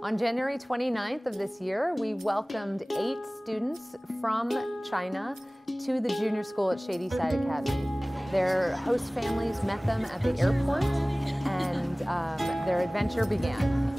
On January 29th of this year, we welcomed eight students from China to the junior school at Shady Side Academy. Their host families met them at the airport and um, their adventure began.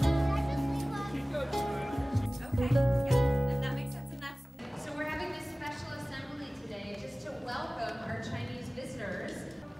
Okay, yeah, that makes sense. And that's, so we're having this special assembly today just to welcome our Chinese visitors.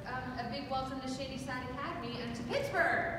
Um, a big welcome to Shady Side Academy and to Pittsburgh.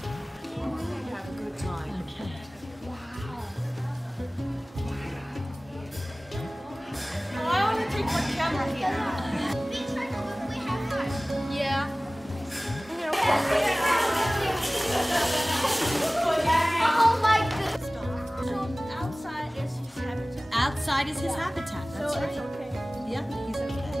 Outside is his habitat. That's So right. okay. Yep, he's okay.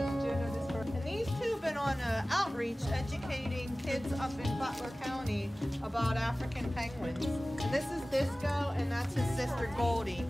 And these two have been on uh, outreach educating kids up in Butler County about African penguins. And this is Disco, and that's his sister Goldie.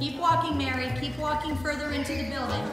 Keep walking, Mary. Keep walking further into the building.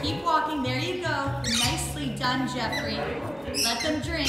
Keep walking. There you go. Nicely done, Jeffrey. Let them drink.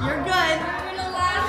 You're good. I'm gonna laugh.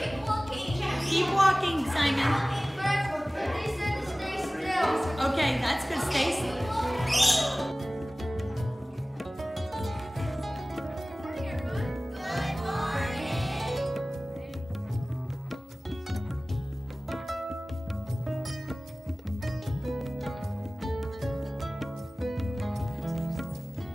Keep walking. Keep walking, Simon. But they said to stay still. Okay, that's good. Stay.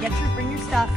Get your bring your stuff.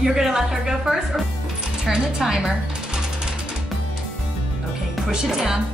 You're gonna let her go first? Or? Turn the timer. Okay, push it down.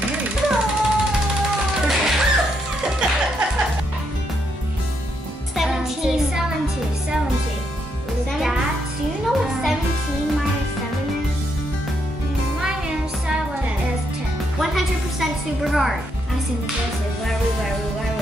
There you go. Seventeen, um, seventeen, seventeen. Is that? Do you know what seventeen minus seven is? Minus seven is ten. One hundred percent super hard. I seen this is very, very, very.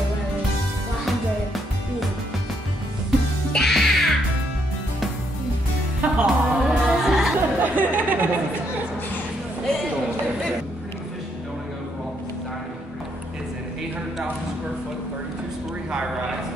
It's an 800,000 square foot, 32 story high rise.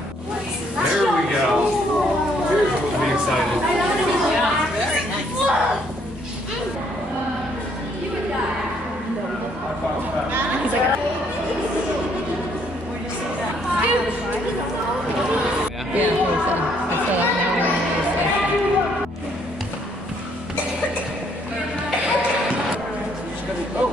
There we go. Here's what we'll be excited.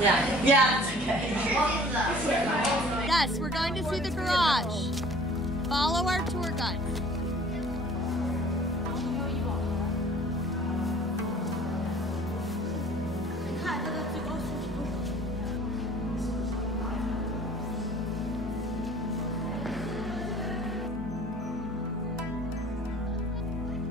Yeah, yeah, it's okay. Yes, we're going to see the garage. Follow our tour guide.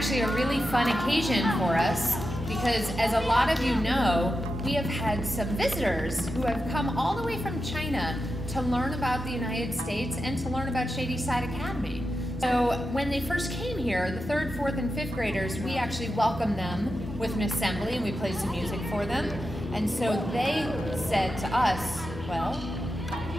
Actually a really fun occasion for us because, as a lot of you know, we have had some visitors who have come all the way from China to learn about the United States and to learn about Shady Side Academy. So, when they first came here, the third, fourth, and fifth graders, we actually welcomed them with an assembly and we played some music for them. And so they said to us, Well,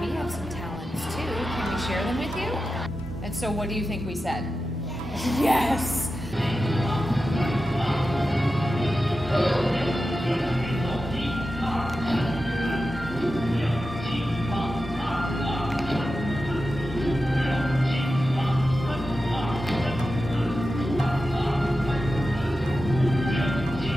we have some talents too. Can we share them with you? And so, what do you think we said? Yes. In,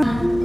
Um,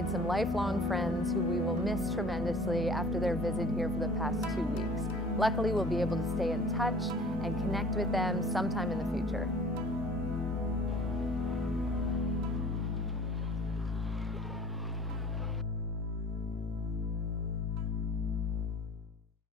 made some lifelong friends who we will miss tremendously after their visit here for the past two weeks. Luckily, we'll be able to stay in touch and connect with them sometime in the future.